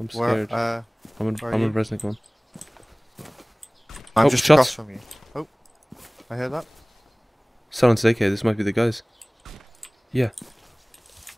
I'm Where, scared. uh, I'm in, where I'm in? Resnick one. I'm Oh, just shots. across from you. Oh, I heard that. Silence AK, this might be the guys. Yeah.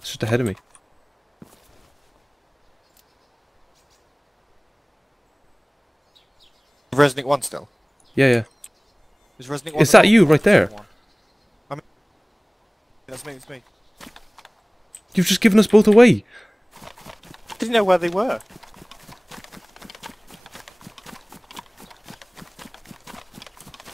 It's just ahead of me. Resnick 1 still? Yeah, yeah. Is Resnick 1 Is that you right there? I mean, that's me, it's me. You've just given us both away. Didn't know where they were.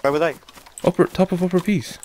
Where were they? Upper, top of upper piece.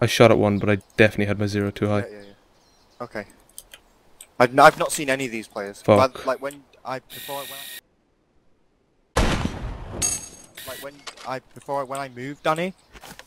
I shot at one, but I definitely had my zero too high. Yeah, yeah, yeah. Okay. I've, n- I've not seen any of these players. Fuck. But, like when I before I when I, like when I before I, when I moved, Danny,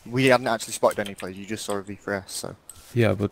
we hadn't actually spotted any players. You just saw a V3S. So Yeah, but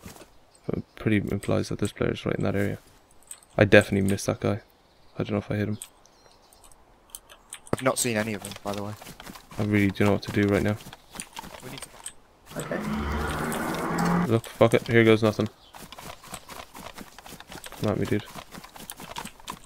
uh, pretty implies that there's players right in that area. I definitely missed that guy. I don't know if I hit him. I've not seen any of them, by the way. I really don't know what to do right now. We Look, fuck it. Here goes nothing. Come at me, dude.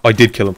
I did kill him.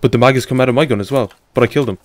But the mag has come out of my gun as well. But I killed him.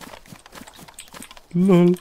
Lol.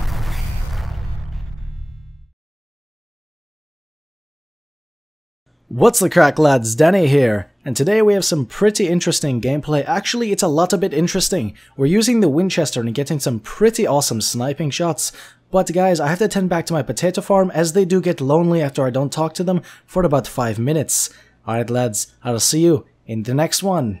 What's the crack lads, Danny here, and today we have some pretty interesting gameplay. Actually, it's a lot a bit interesting. We're using the Winchester and getting some pretty awesome sniping shots. But guys, I have to tend back to my potato farm as they do get lonely after I don't talk to them for about 5 minutes. Alright lads, I'll see you in the next one.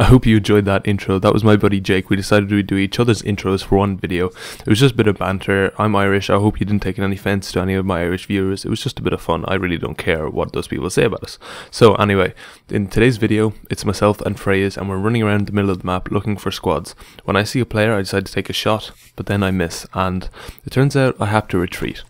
I hope you enjoyed that intro. That was my buddy Jake. We decided to do each other's intros for one video. It was just a bit of banter. I'm Irish. I hope you didn't take any offense to any of my Irish viewers. It was just a bit of fun. I really don't care what those people say about us. So anyway, in today's video, it's myself and Freyes and we're running around the middle of the map looking for squads. When I see a player, I decide to take a shot, but then I miss and it turns out I have to retreat.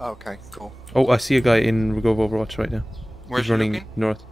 Okay, cool. Oh, I see a guy in Rogovo Overwatch right now. Where's He's running looking? north.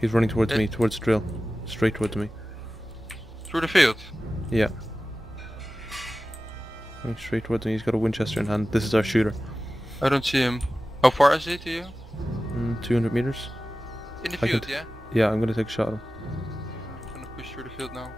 He's running towards Eh? me, towards the drill. Straight towards me. Through the field. Yeah. Running straight towards me. He's got a Winchester in hand. This is our shooter. I don't see him. How far is he to you? Mm, 200 meters. In the field, yeah? Yeah, I'm gonna take a shot at him. I'm gonna push through the field now.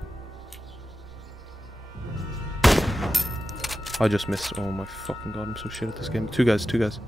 I just missed. Oh my fucking god, I'm so shit at this game. Two guys, two guys.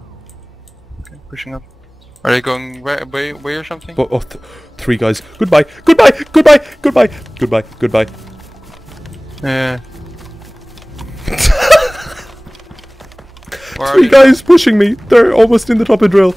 Okay, pushing up. Are they going way, way, way or something? Oh, oh th- three guys. Goodbye, goodbye, goodbye, goodbye, goodbye, goodbye. Yeah. Where are Three you? guys pushing me. They're almost in the top of drill.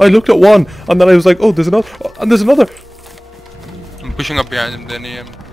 I looked at one, and then I was like, oh, there's another, and there's another. I'm pushing up behind him, Danny. I'm going in now.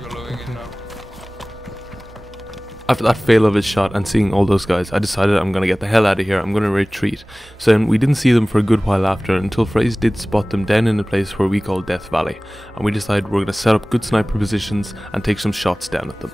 After that fail of his shot and seeing all those guys, I decided I'm gonna get the hell out of here. I'm gonna retreat. So then we didn't see them for a good while after until Fraze did spot them down in a place where we call Death Valley, and we decided we're gonna set up good sniper positions and take some shots down at them.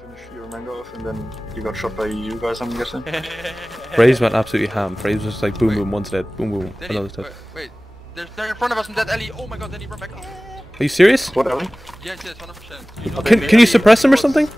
finish your mango off and then you got shot by you guys, I'm guessing. Fraze went absolutely ham. Fraze was just like boom Wait. boom, one's dead, boom boom, Danny, another's dead. wait, wait. They're, they're in front of us in that alley. Oh my god, Danny, run back. Are you serious? What, Ellie? Yes, yes, 100%. Can, can you suppress him or something?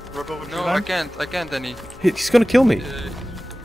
Rock I can't. I can't, Danny. He- He's gonna kill me. Uh,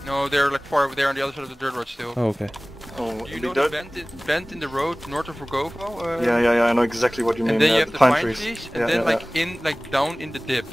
no, they're like far over there on the other side of the dirt road still. Oh, okay. Oh, you know the bend in, bend in the road north of Rogovo? Uh, Yeah, yeah, yeah, I know exactly what you mean. And then uh, you have the the pine, pine trees. trees, and yeah, then yeah, like yeah. in, like down in the dip,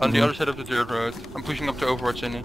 on the Mhm. other side of the dirt road. I'm pushing up to Overwatch, Danny.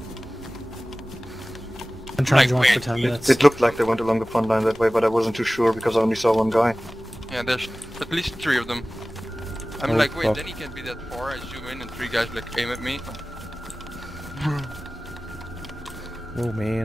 I'm trying Like, to for wait, 10 It, minutes. it looked like they went along the pond line that way, but I wasn't too sure because I only saw one guy. Yeah, there's at least three of them. I'm Oh, like, wait, fuck. Danny can't be that far. I zoom in and three guys like aim at me. Oh man.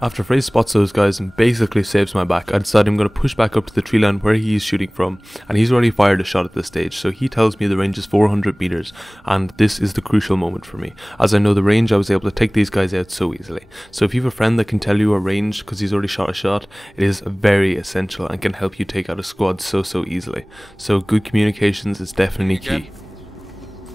After Frey spots those guys and basically saves my back, I decide I'm going to push back up to the tree line where he is shooting from, and he's already fired a shot at this stage, so he tells me the range is 400 meters, and this is the crucial moment for me. As I know the range, I was able to take these guys out so easily. So if you have a friend that can tell you a range because he's already shot a shot, it is very essential and can help you take out a squad so so easily. So good communications is definitely Again. key.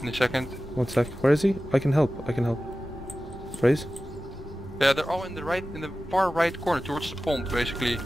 In a second. One sec, where is he? I can help, I can help. Phrase? Yeah, they're all in the right, in the far right corner towards the pond, basically.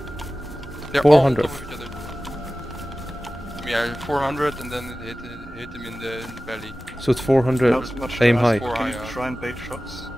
They're 400. all on top of each other. Yeah, 400 and then it hit, it hit him in the, in the belly. So it's 400. Not much aim high. ask. Can Four you try and bait shots?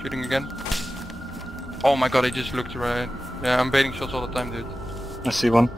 Shooting again. Oh my god, I just looked right. Yeah, I'm baiting shots all the time, dude. I see one.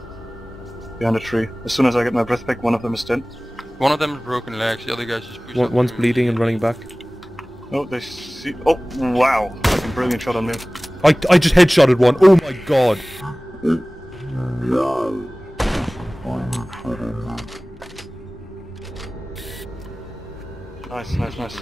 Behind a tree. As soon as I get my breath back, one of them is dead. One of them is broken legs, the other guy's just pushed One, one's bleeding and running back. Oh, they see. Oh, wow! Fucking brilliant shot on me. I, I just headshotted one. Oh my god. Nice, nice, nice.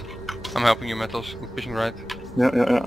I'm helping you, Metals. I'm pushing right. Yeah, yeah, yeah.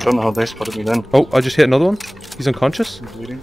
Don't know how they spotted me then. Oh, I just hit another one. He's unconscious. I'm bleeding.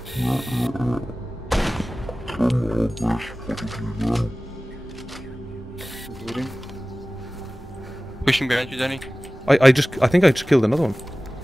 Pushing behind you, Danny. I, I just I think I just killed another one.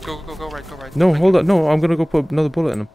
Go, go, go right, go right. No, Thank hold you. on. No, I'm gonna go put another bullet in him.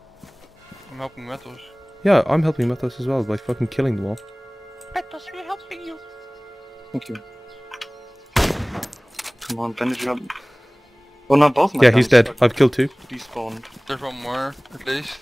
I'm helping Metals. Yeah, I'm helping Methos as well by fucking killing them all. Metals, we're helping you. Thank you. Come on, bandage up. Oh, no, both my Yeah, he's dead. I've killed two. Despawned. There's one more, at least.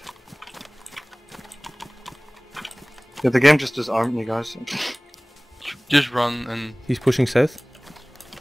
Yeah, the game just disarmed me, guys. Just run and He's pushing south.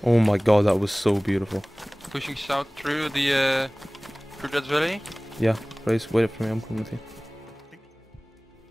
Oh my god, that was so beautiful. pushing south through the, uh, through that valley. Yeah, Bryce, wait for me. I'm coming with you.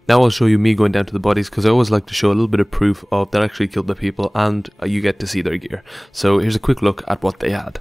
Now I'll show you me going down to the bodies because I always like to show a little bit of proof of that I actually killed the people and uh, you get to see their gear. So here's a quick look at what they had.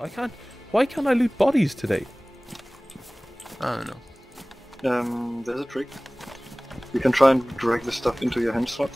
I can't. Why can't I loot bodies today? I don't know. Um, there's a trick. You can try and drag the stuff into your hand slot.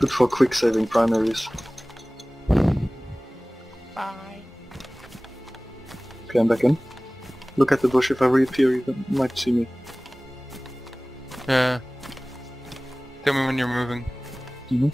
Good for quick saving primaries. Bye. Okay, I'm back in. Look at the bush, if I reappear you might see me. Yeah. Tell me when you're moving. Mm-hmm.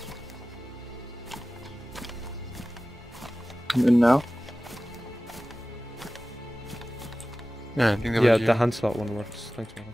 I'm in now. Yeah, I think that Yeah, was you. the hand slot one works. Thanks, man.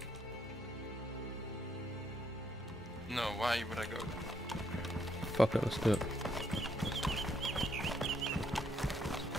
Fuck it, let's do it.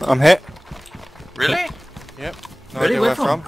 I'm hit. Really? Yep. No Really? idea Where where from.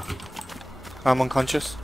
I'm unconscious.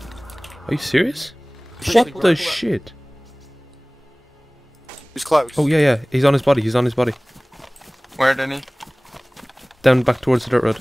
Are you serious? Shit. What the shit? He's close. Oh yeah, yeah. He's on his body. He's on his body. Where, Danny? Down back towards the dirt road.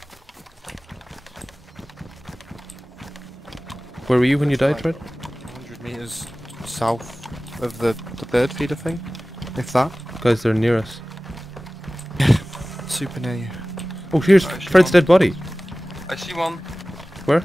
Where were you when you died, Fred? 100 meters south of the, the bird feeder thing. If that. Guys, they're near us. Super near you. Oh, here's I Fred's one. dead body. I see one. Where?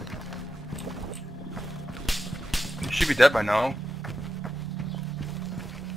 He should be dead by now.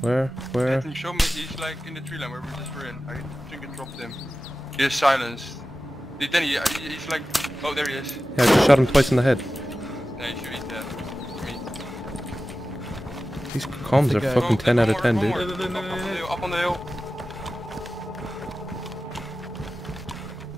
Where? Where? Let him show me. He's like in the tree line where we just were in. I think it dropped him. He is silenced. He- Danny, he- he's like. Oh, there he is. Yeah, I just shot him twice in the head. Yeah, he should be dead. Me. These comms are guy- fucking Oh, 10 out of 10, dude. more. Up on the hill. Up on the hill.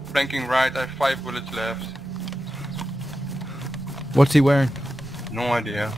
Flanking right. I have five bullets left. What's he wearing? No idea.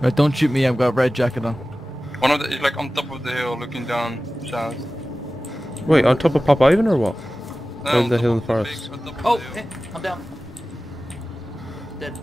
Right, don't shoot me, I've got a red jacket on. One of the is like on top of the hill, looking down south. Wait, on top of Pop Ivan or what? No, on the top hill in the forest? on top Oh, the hill. hey, I'm down. Dead.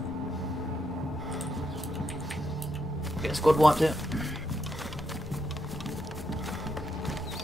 Get squad wiped out.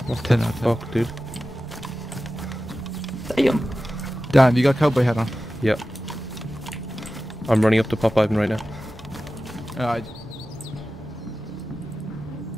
What the 10 out of 10. fuck, dude? Damn. Damn, you got cowboy hat on. Yep. I'm running up to Pop Ivan right now. Alright,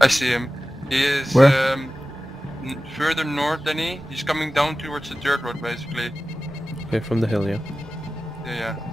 I see him. He is Where? um, n- further north than he. He's coming down towards the dirt road, basically. Okay, from the hill, yeah. Yeah, yeah.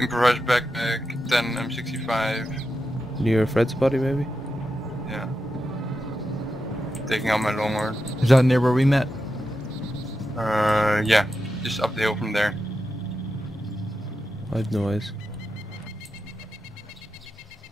Improvised backpack, 10 M65. Near Fred's body, maybe? Yeah. Taking out my longhorn. Is that near where we met? Uh, yeah. Just up the hill from there. I have no eyes.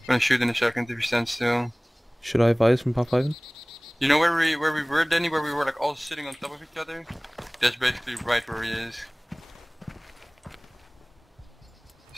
Gonna shoot in a second if you stand still. Should I have eyes from Pop Ivan? You know where we where we were, Danny? Where we were like all sitting on top of each other? That's basically right where he is.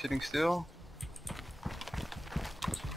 Sitting still.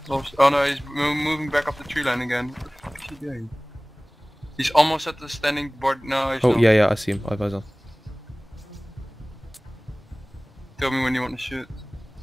Lost. Oh no, he's mo moving back up the tree line again. What the fuck is he doing? He's almost at the standing board. No, he's Oh, not. yeah, yeah, I see him. I have eyes on. Tell me when you want to shoot.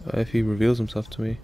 Uh, if he reveals himself to me.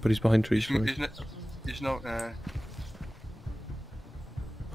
But he's behind trees He's, for me. he's, not, he's not. Uh,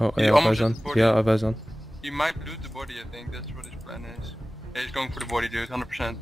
Oh, yeah, I have eyes on. Yeah, I have eyes on. he might loot the body. I think that's what his plan is. Yeah, he's going for the body, dude. 100%.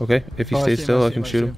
Okay, if he Oh, stays see still, I I, can I shoot see him.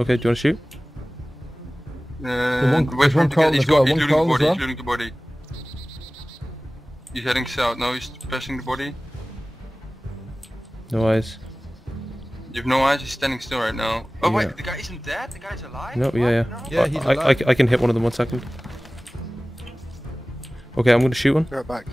Okay, do you want to shoot? Uh, one- wait one him to get. crawling He's, well, he's one looting the body. well. He's looting the body. He's heading south. No, he's passing the body. No eyes. You have no eyes. He's standing still right now. Oh Yeah. wait, the guy isn't dead. The guy's alive. No, What? yeah, yeah. No? Yeah, I- he's I, I, alive. I can hit one of them one second. Okay, I'm gonna shoot one. Be right back.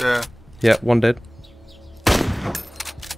Yeah. Yeah, one dead.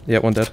Yeah, one dead.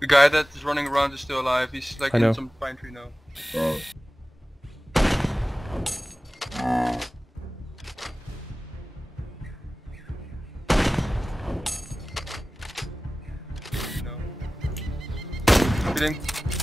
The guy that is running around is still alive. He's like I know. in some pine tree now. No.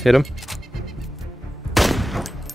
Hit him.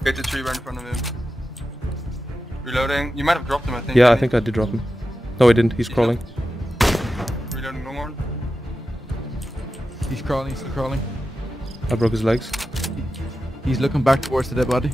Hit the tree right in front of him. Reloading. You might have dropped him, I think. Yeah, I think I did drop him. No, I didn't. He's He's crawling. you? Reloading Longhorn. He's crawling, he's still crawling. I broke his legs. He's looking back towards the dead body.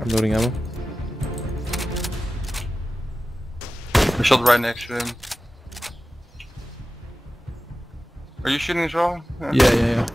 I'm loading ammo. I shot right next to him. Are you shooting as well? Yeah, yeah, yeah.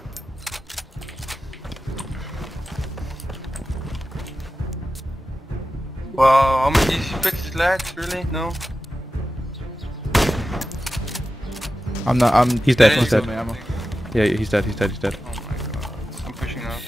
Wow, how many did he fix his legs? Really? No? I'm not, I'm He's dead, he's he's dead. My ammo. Yeah, he's dead, he's dead, he's dead. Oh my god. I'm pushing up.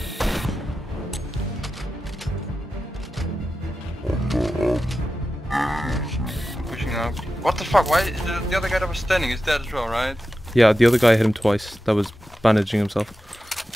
I'm pushing up. What the fuck? Why is the, the other guy that was standing is dead as well, right? Yeah, the other guy hit him twice. That was bandaging himself.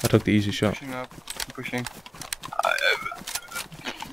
I took the easy shot. Pushing up. I'm pushing. Uh,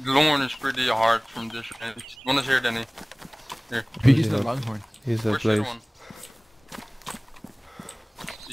the Longhorn is pretty hard from this range. One is here, Danny. Here. He's Yeah. the longhorn. He's the other blaze. one? He's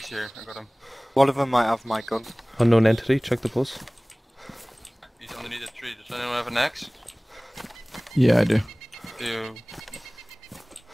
here. I got him. One of them might have my gun. Unknown entity, check the pulse. He's underneath the tree. Does anyone have an axe? Yeah, I do. Do you...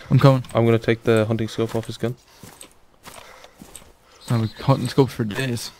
I'm coming. I'm gonna take the hunting scope off his gun. I'm hunting scopes for days.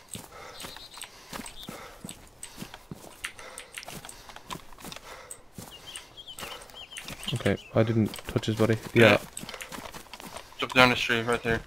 Okay, I didn't touch his body. Yeah, Jump down the street right here.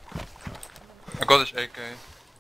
Got this AK.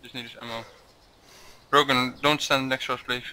Just need this ammo. Rogan, don't stand next to us, please.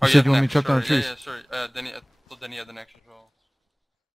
Have you an want me to down trees? Yeah, yeah, sorry. Uh, Danny, I thought Danny had as well.